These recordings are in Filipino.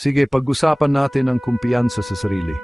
Sige, pag-usapan natin ang kumpiyansa sa sarili.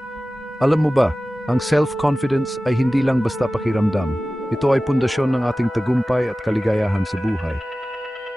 Alam mo ba, ang self-confidence ay hindi lang basta pakiramdam. Ito ay pundasyon ng ating tagumpay at kaligayahan sa buhay.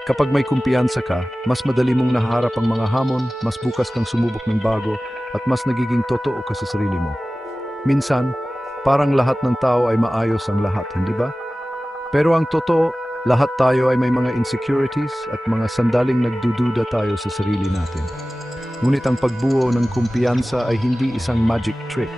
Kapag may kumpiyansa ka, mas madali mong naharap ang mga hamon, mas bukas kang sumubok ng bago, at mas nagiging totoo ka sa sarili mo. Minsan, parang lahat ng tao ay maayos ang lahat, hindi ba? Pero ang totoo, lahat tayo ay may mga insecurities at mga sandaling nagdududa tayo sa sarili natin. Ngunit ang pagbuo ng kumpiyansa ay hindi isang magic trick.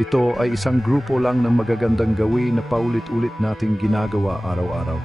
Ito ay isang grupo lang ng magagandang gawin na paulit-ulit nating ginagawa araw-araw.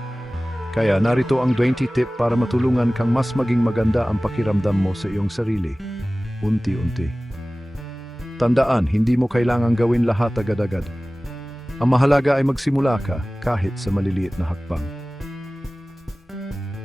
Kaya narito ang 20 tip para matulungan kang mas maging maganda ang pakiramdam mo sa iyong sarili. Unti-unti. Tandaan, hindi mo kailangang gawin lahat agad-agad. Ang mahalaga ay magsimula ka kahit sa maliliit na hakbang.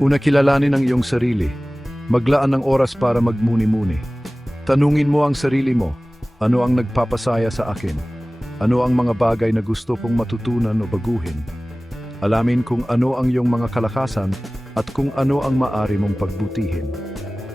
Una kilalanin ang iyong sarili. Maglaan ng oras para magmuni-muni. Tanungin mo ang sarili mo, ano ang nagpapasaya sa akin? Ano ang mga bagay na gusto kong matutunan o baguhin? Alamin kung ano ang iyong mga kalakasan at kung ano ang maari mong pagbutihin.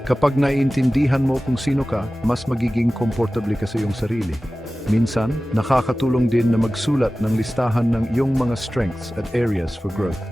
Kapag naiintindihan mo kung sino ka, mas magiging komportable ka sa iyong sarili. Minsan, nakakatulong din na magsulat ng listahan ng iyong mga strengths at areas for growth.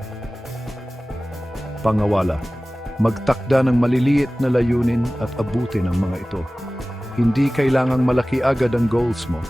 Pangawala, magtakda ng maliliit na layunin at abutin ang mga ito. Hindi kailangang malaki agad ang goals mo.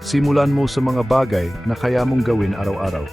Simulan mo sa mga bagay na kaya mong gawin araw-araw.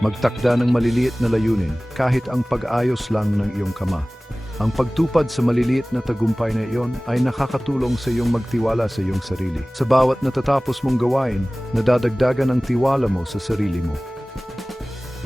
Magtakda ng maliliit na layunin kahit ang pag-ayos lang ng iyong kama. Ang pagtupad sa maliliit na tagumpay na iyon ay nakakatulong sa iyong magtiwala sa iyong sarili. Sa bawat natatapos mong gawain, nadadagdagan ang tiwala mo sa sarili mo.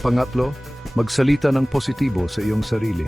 Pangatlo, magsalita ng positibo sa iyong sarili.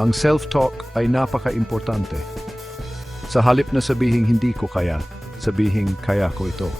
Ang self-talk ay napaka-importante. Sa halip na sabihing hindi ko kaya, sabihing kaya ko ito.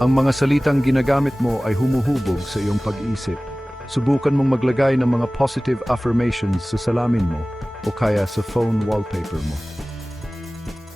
Ang mga salitang ginagamit mo ay humuhubog sa iyong pag-iisip. Subukan mong maglagay ng mga positive affirmations sa salamin mo o kaya sa phone wallpaper mo.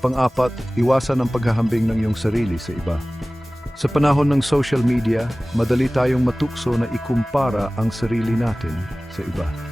Pang-apat, iwasan ang paghahambing ng iyong sarili sa iba. Sa panahon ng social media, madali tayong matukso na ikumpara ang sarili natin sa iba.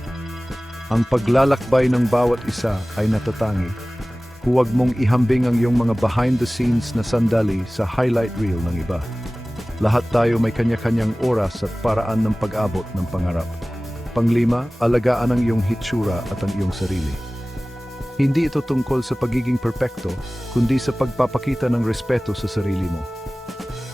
Ang paglalakbay ng bawat isa ay natatangi. Huwag mong ihambing ang iyong mga behind-the-scenes na sandali sa highlight reel ng iba. Lahat tayo may kanya-kanyang oras at paraan ng pag-abot ng pangarap. Panglima, alagaan ang iyong hitsura at ang iyong sarili. Hindi ito tungkol sa pagiging perpekto, kundi sa pagpapakita ng respeto sa sarili mo.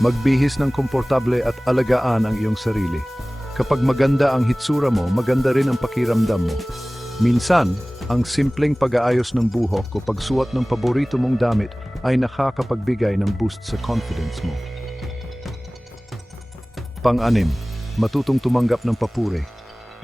Magbihis ng komportable at alagaan ang iyong sarili. Kapag maganda ang hitsura mo, maganda rin ang pakiramdam mo. Minsan, ang simpleng pag-aayos ng buhok o pagsuot ng paborito mong damit ay nakakapagbigay ng boost sa confidence mo. Pang-anim, matutong tumanggap ng papuri.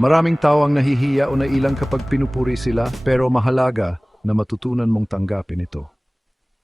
Maraming tao ang nahihiya o nailang kapag pinupuri sila pero mahalaga na matutunan mong tanggapin ito.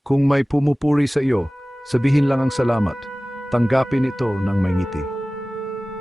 Kung may pumupuri sa iyo, sabihin lang ang salamat. Tanggapin ito ng may ngiti.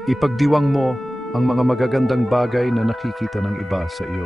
Ipagdiwang mo ang mga magagandang bagay na nakikita ng iba sa iyo.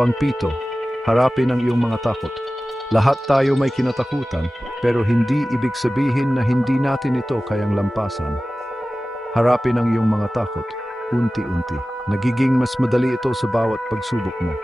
Pangpito, harapin ang iyong mga takot. Lahat tayo may kinatakutan, pero hindi ibig sabihin na hindi natin ito kayang lampasan. Harapin ang iyong mga takot, unti-unti. Nagiging mas madali ito sa bawat pagsubok mo.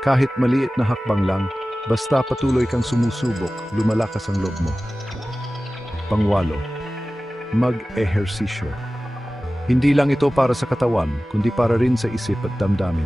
Kahit maliit na hakbang lang, basta patuloy kang sumusubok, lumalakas ang loob mo. Pangwalo, mag-ehersisyo. Hindi lang ito para sa katawan, kundi para rin sa isip at damdamin.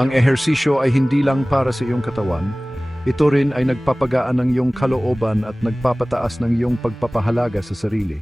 Ang ehersisyo ay hindi lang para sa iyong katawan, ito rin ay nagpapagaan ng iyong kalooban at nagpapataas ng iyong pagpapahalaga sa sarili.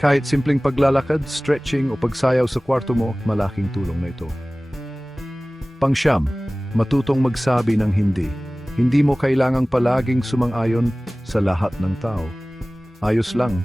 Kahit simpleng paglalakad, stretching o pagsayaw sa kwarto mo, malaking tulong na ito. Pangsyam, matutong magsabi ng hindi. Hindi mo kailangang palaging sumang-ayon sa lahat ng tao. Ayos lang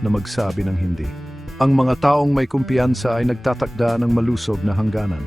na magsabi ng hindi. Ang mga taong may kumpiyansa ay nagtatakda ng malusog na hangganan.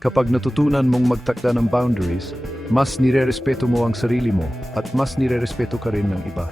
Kapag natutunan mong magtakda ng boundaries, mas nirerespeto mo ang sarili mo at mas nirerespeto ka rin ng iba.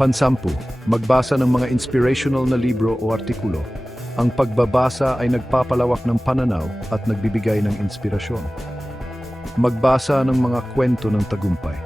Pansampu, magbasa ng mga inspirational na libro o artikulo. Ang pagbabasa ay nagpapalawak ng pananaw at nagbibigay ng inspirasyon. Magbasa ng mga kwento ng tagumpay.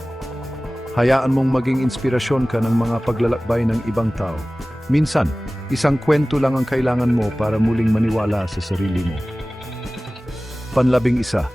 Hayaan mong maging inspirasyon ka ng mga paglalakbay ng ibang tao. Minsan, isang kwento lang ang kailangan mo para muling maniwala sa sarili mo. Panlabing isa,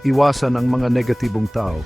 iwasan ang mga negatibong tao.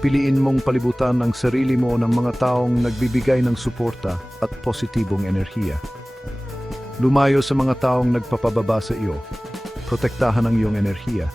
Piliin mong palibutan ang sarili mo ng mga taong nagbibigay ng suporta at positibong enerhiya. Lumayo sa mga taong nagpapababa sa iyo. Protektahan ang iyong enerhiya.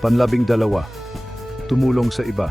Panlabing dalawa, tumulong sa iba.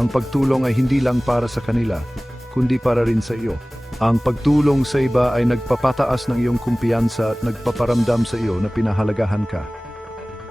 Ang pagtulong ay hindi lang para sa kanila, kundi para rin sa iyo. Ang pagtulong sa iba ay nagpapataas ng iyong kumpiyansa at nagpaparamdam sa iyo na pinahalagahan ka.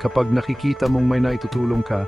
Kapag nakikita mong may naitutulong ka,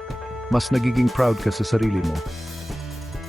mas nagiging proud ka sa sarili mo.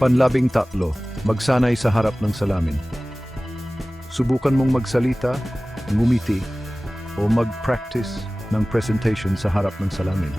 Panlabing tatlo, magsanay sa harap ng salamin. Subukan mong magsalita, ngumiti, o mag-practice ng presentation sa harap ng salamin.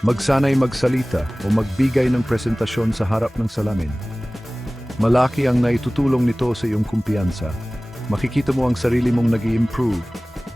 Magsanay magsalita o magbigay ng presentasyon sa harap ng salamin. Malaki ang naitutulong nito sa iyong kumpiyansa. Makikita mo ang sarili mong nag improve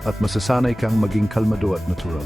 at masasanay kang maging kalmado at natural.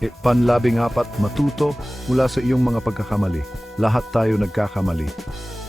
E, panlabing apat, matuto mula sa iyong mga pagkakamali. Lahat tayo nagkakamali.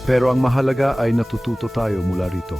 Pero ang mahalaga ay natututo tayo mula rito.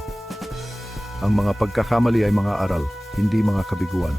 Ang mga pagkakamali ay mga aral, hindi mga kabiguan.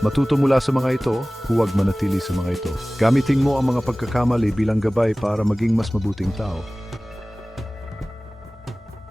Matuto mula sa mga ito, huwag manatili sa mga ito. Gamitin mo ang mga pagkakamali bilang gabay para maging mas mabuting tao.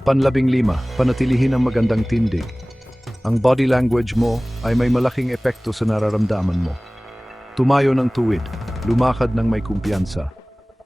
Panlabing lima, panatilihin ang magandang tindig. Ang body language mo ay may malaking epekto sa nararamdaman mo. Tumayo ng tuwid, lumakad ng may kumpiyansa.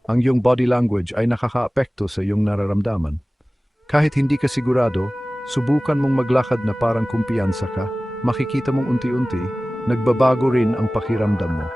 Ang iyong body language ay nakakaapekto sa iyong nararamdaman. Kahit hindi ka sigurado, subukan mong maglakad na parang kumpiyansa ka, makikita mong unti-unti, nagbabago rin ang pakiramdam mo.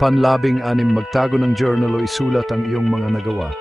Panlabing anim magtago ng journal o isulat ang iyong mga nagawa.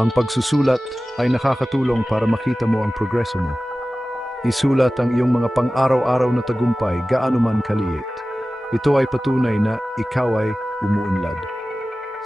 Ang pagsusulat ay nakakatulong para makita mo ang progreso mo. Isulat ang iyong mga pang-araw-araw na tagumpay gaano man kaliit. Ito ay patunay na ikaw ay umuunlad.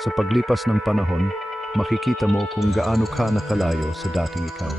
Sa paglipas ng panahon, makikita mo kung gaano ka nakalayo sa dating ikaw.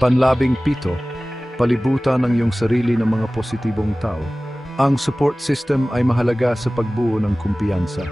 Panlabing pito, palibutan ang iyong sarili ng mga positibong tao. Ang support system ay mahalaga sa pagbuo ng kumpiyansa.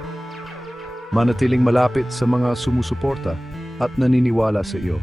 Manatiling malapit sa mga sumusuporta at naniniwala sa iyo.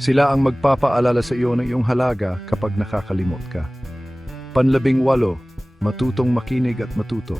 Sila ang magpapaalala sa iyo ng iyong halaga kapag nakakalimot ka. Panlabing walo, matutong makinig at matuto.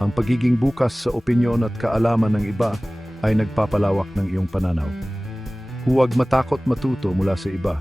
Ang pagiging bukas sa opinyon at kaalaman ng iba ay nagpapalawak ng iyong pananaw. Huwag matakot matuto mula sa iba.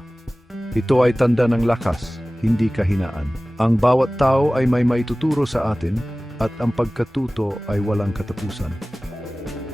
Ito ay tanda ng lakas, hindi kahinaan. Ang bawat tao ay may maituturo sa atin at ang pagkatuto ay walang katapusan.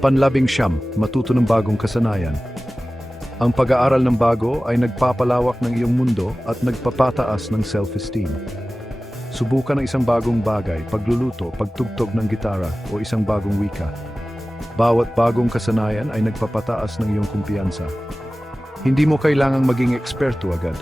Panlabing siyam, matuto ng bagong kasanayan. Ang pag-aaral ng bago ay nagpapalawak ng iyong mundo at nagpapataas ng self-esteem. Subukan ng isang bagong bagay, pagluluto, pagtugtog ng gitara o isang bagong wika. Bawat bagong kasanayan ay nagpapataas ng iyong kumpiyansa. Hindi mo kailangang maging eksperto agad.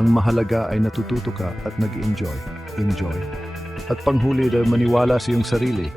Ang mahalaga ay natututo ka at nag-enjoy. Enjoy. At panghuli dahil maniwala sa iyong sarili.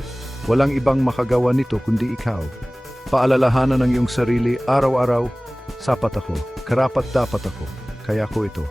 Walang ibang makagawa nito kundi ikaw. Paalalahanan ng iyong sarili araw-araw, sapat ako, karapat dapat ako, kaya ko ito.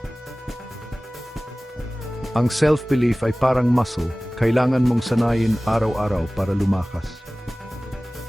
Ang self-belief ay parang muscle, kailangan mong sanayin araw-araw para lumakas.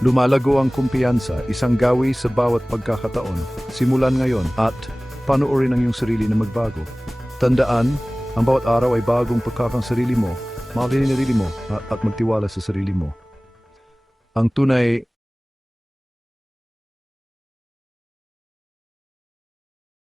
Lumalago ang kumpiyansa, isang gawi sa bawat pagkakataon. Simulan ngayon at panuorin ang iyong sarili na magbago. Tandaan, ang bawat araw ay bagong pagkakang sarili mo, mahalin ang sarili mo at magtiwala sa sarili mo. Ang tunay